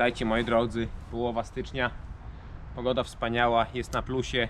Witajcie moi drodzy, połowa stycznia. Pogoda wspaniała, jest na plusie,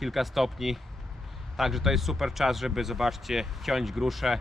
kilka stopni. Także to jest super czas, żeby zobaczcie, ciąć gruszę.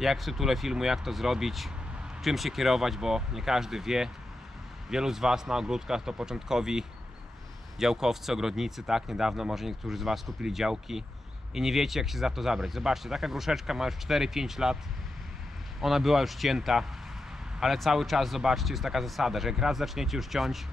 Jak w tytule filmu, jak to zrobić, czym się kierować, bo nie każdy wie. Wielu z Was na ogródkach to początkowi działkowcy, ogrodnicy, tak? Niedawno może niektórzy z Was kupili działki i nie wiecie jak się za to zabrać. Zobaczcie, taka gruszeczka ma już 4-5 lat. Ona była już cięta, ale cały czas zobaczcie, jest taka zasada, że jak raz zaczniecie już ciąć,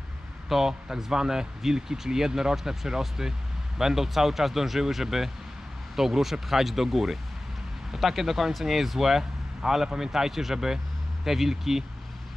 to tak zwane wilki, czyli jednoroczne przyrosty będą cały czas dążyły, żeby tą gruszę pchać do góry. To takie do końca nie jest złe, ale pamiętajcie, żeby te wilki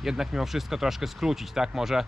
jednak mimo wszystko troszkę skrócić, tak? Może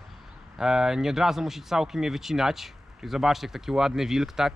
e, nie od razu musieć całkiem je wycinać, czyli zobaczcie, jak taki ładny wilk, tak?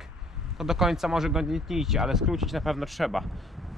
To do końca może go nie tnijcie, ale skrócić na pewno trzeba.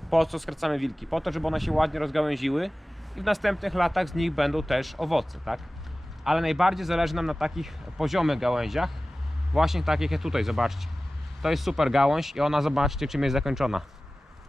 Po co skracamy wilki? Po to, żeby one się ładnie rozgałęziły i w następnych latach z nich będą też owoce, tak? Ale najbardziej zależy nam na takich poziomych gałęziach, właśnie takich jak tutaj, zobaczcie. To jest super gałąź i ona, zobaczcie, czym jest zakończona.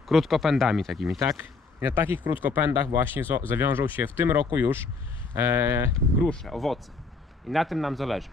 Krótkopędami takimi, tak? I na takich krótkopędach właśnie zawiążą się w tym roku już e, grusze, owoce. I na tym nam zależy.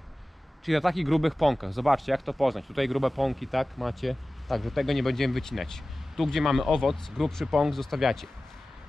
Czyli na takich grubych pąkach. Zobaczcie, jak to poznać. Tutaj grube pąki, tak, macie. Także tego nie będziemy wycinać. Tu, gdzie mamy owoc, grubszy pąk zostawiacie.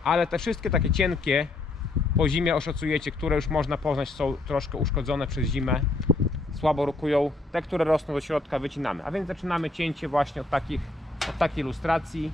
Ale te wszystkie takie cienkie po zimie oszacujecie, które już można poznać, są troszkę uszkodzone przez zimę, słabo rokują. Te, które rosną do środka, wycinamy. A więc zaczynamy cięcie właśnie od, takich, od takiej ilustracji,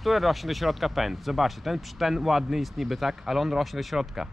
które rośnie do środka pęd. Zobaczcie, ten, ten ładny jest niby tak, ale on rośnie do środka.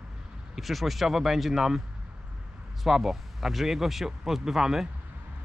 I przyszłościowo będzie nam słabo. Także jego się pozbywamy.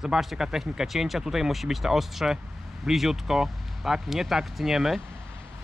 Zobaczcie jaka technika cięcia. Tutaj musi być to ostrze bliziutko, tak? Nie tak tniemy,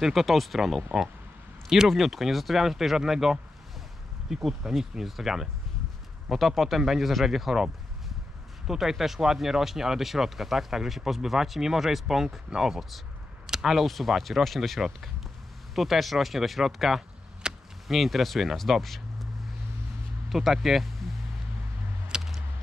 tylko tą stroną. O. I równiutko. Nie zostawiamy tutaj żadnego pikutka, nic tu nie zostawiamy. Bo to potem będzie zarzewie choroby. Tutaj też ładnie rośnie, ale do środka, tak? Także się pozbywacie, mimo że jest pąk na owoc. Ale usuwacie, rośnie do środka. Tu też rośnie do środka. Nie interesuje nas, dobrze. Tu takie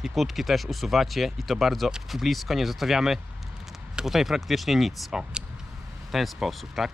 kikutki też usuwacie i to bardzo blisko, nie zostawiamy tutaj praktycznie nic. O, w ten sposób, tak?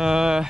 Eee,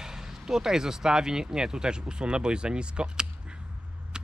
tutaj zostawi, nie, nie, tu też usunę, bo jest za nisko.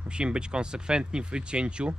Musimy być konsekwentni w wycięciu,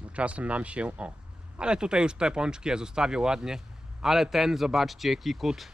bo czasem nam się, o, ale tutaj już te pączki ja zostawię ładnie, ale ten, zobaczcie, kikut,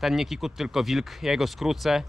ten nie kikut, tylko wilk, ja jego skrócę,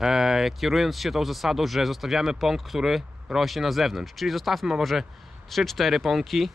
e, kierując się tą zasadą, że zostawiamy pąk, który rośnie na zewnątrz. Czyli zostawmy może 3-4 pąki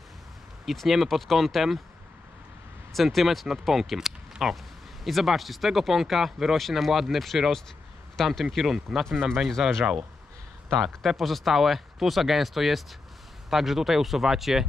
i tniemy pod kątem centymetr nad pąkiem. O. I zobaczcie, z tego pąka wyrośnie nam ładny przyrost w tamtym kierunku. Na tym nam będzie zależało. Tak, te pozostałe, tu za gęsto jest, także tutaj usuwacie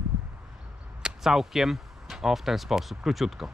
całkiem, o w ten sposób, króciutko.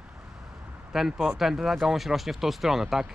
Ten, po, ten, ta gałąź rośnie w tą stronę, tak?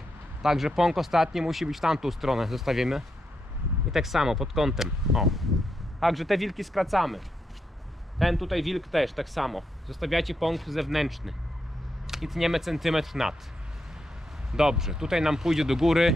Także pąk ostatni musi być w tamtą stronę, zostawimy. I tak samo pod kątem. O. Także te wilki skracamy. Ten tutaj wilk też tak samo. Zostawiacie pąk zewnętrzny. I tniemy centymetr nad. Dobrze, tutaj nam pójdzie do góry.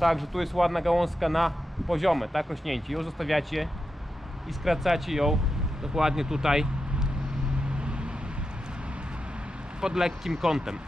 Także tu jest ładna gałązka na poziome, tak rośnięcie. Ją zostawiacie i skracacie ją dokładnie tutaj pod lekkim kątem.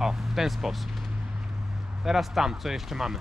O, w ten sposób. Teraz tam, co jeszcze mamy?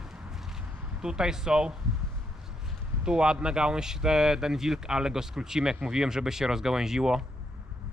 Tutaj są tu ładna gałąź, te, ten wilk, ale go skrócimy, jak mówiłem, żeby się rozgałęziło.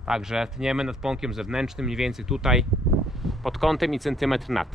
Także tniemy nad pąkiem zewnętrznym, mniej więcej tutaj, pod kątem i centymetr nad.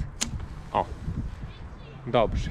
O, dobrze.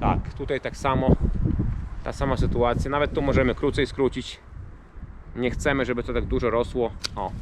Tak, tutaj tak samo, ta sama sytuacja. Nawet tu możemy krócej skrócić. Nie chcemy, żeby to tak dużo rosło. O.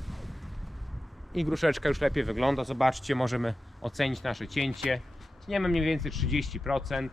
I gruszeczka już lepiej wygląda. Zobaczcie, możemy ocenić nasze cięcie. Tniemy mniej więcej 30%.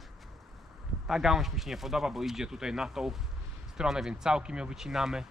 Ta gałąź mi się nie podoba, bo idzie tutaj na tą stronę, więc całkiem ją wycinamy.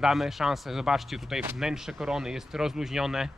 Damy szansę, zobaczcie, tutaj wnętrze korony jest rozluźnione.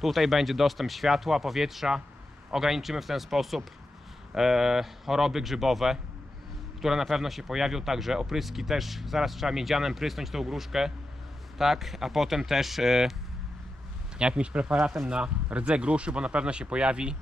Tutaj będzie dostęp światła, powietrza. Ograniczymy w ten sposób e, choroby grzybowe, które na pewno się pojawią. Także opryski też, zaraz trzeba miedzianem prysnąć tą gruszkę. Tak, a potem też e, jakimś preparatem na rdze gruszy, bo na pewno się pojawi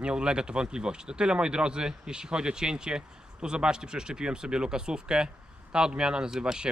nie ulega to wątpliwości. To tyle moi drodzy, jeśli chodzi o cięcie. Tu zobaczcie, przeszczepiłem sobie lukasówkę. Ta odmiana nazywa się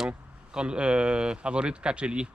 kon, e, faworytka, czyli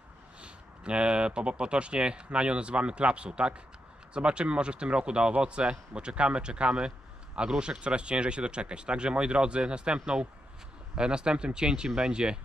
e, po, potocznie na nią nazywamy klapsą, tak? Zobaczymy, może w tym roku da owoce, bo czekamy, czekamy. a gruszek coraz ciężej się doczekać. Także moi drodzy, następną, e, następnym cięciem będzie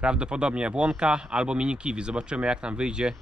prawdopodobnie jabłonka albo mini kiwi. Zobaczymy jak nam wyjdzie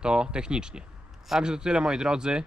to technicznie. Także to tyle moi drodzy.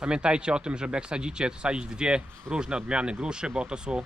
Pamiętajcie o tym, żeby jak sadzicie, to sadzić dwie różne odmiany gruszy, bo to są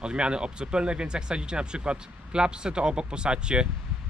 odmiany obcopylne, więc jak sadzicie na przykład klapsy, to obok posadźcie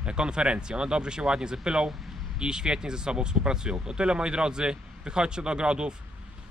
e, konferencję. One dobrze się ładnie zapylą i świetnie ze sobą współpracują. To tyle moi drodzy. Wychodźcie do ogrodów.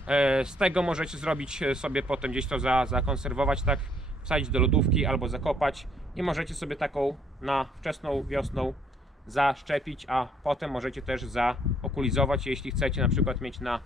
E, Z tego możecie zrobić e, sobie potem gdzieś to za, zakonserwować, tak wsadzić do lodówki albo zakopać i możecie sobie taką na wczesną wiosną zaszczepić, a potem możecie też zaokulizować, jeśli chcecie na przykład mieć na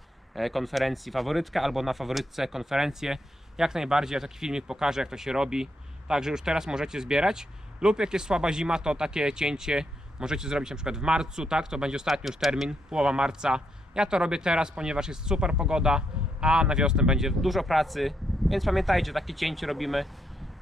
konferencji faworytkę albo na faworytce konferencję. Jak najbardziej, ja taki filmik pokażę, jak to się robi. Także już teraz możecie zbierać. Lub jak jest słaba zima, to takie cięcie możecie zrobić na przykład w marcu, tak? To będzie ostatni już termin, połowa marca. Ja to robię teraz, ponieważ jest super pogoda, a na wiosnę będzie dużo pracy. Więc pamiętajcie, takie cięcie robimy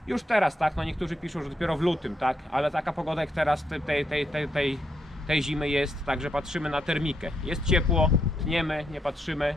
już teraz, tak? No niektórzy piszą, że dopiero w lutym, tak? Ale taka pogoda jak teraz tej, tej, tej, tej, tej, zimy jest, także patrzymy na termikę. Jest ciepło, tniemy, nie patrzymy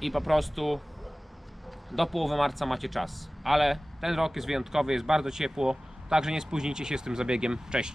i po prostu do połowy marca macie czas. Ale ten rok jest wyjątkowy, jest bardzo ciepło, także nie spóźnijcie się z tym zabiegiem. Cześć!